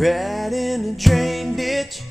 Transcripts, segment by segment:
Rat in a drain ditch,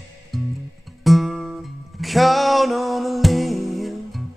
caught on a limb.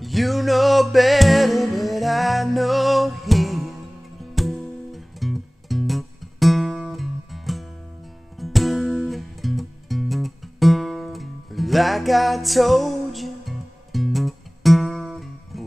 You know better, but I know him. Like I told you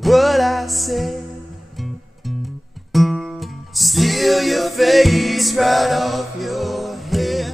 what I said. Face right off your head.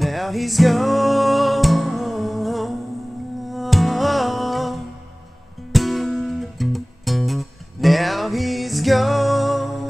Now he's gone. Now he's gone.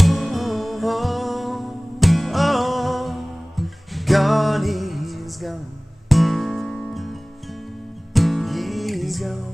Gone, he's gone. He's gone.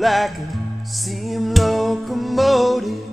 like a steam locomotive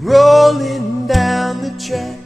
rolling down the track.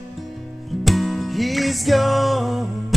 He's gone,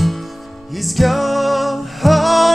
he's gone,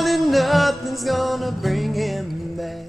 and nothing's gonna bring him back.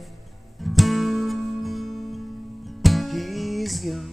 He's gone.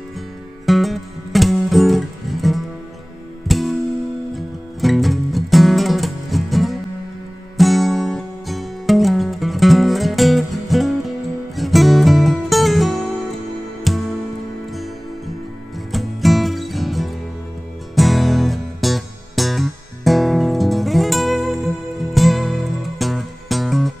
Mm-hmm.